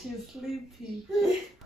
she's sleepy.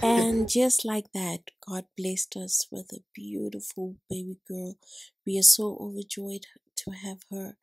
And just like that, God blessed us with a beautiful baby girl. We are so overjoyed to have her.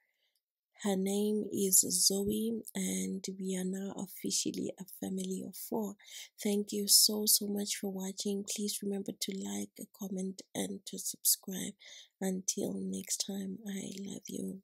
Her name is Zoe, and we are now officially a family of four. Thank you so, so much for watching. Please remember to like, comment, and to subscribe. Until next time, I love you.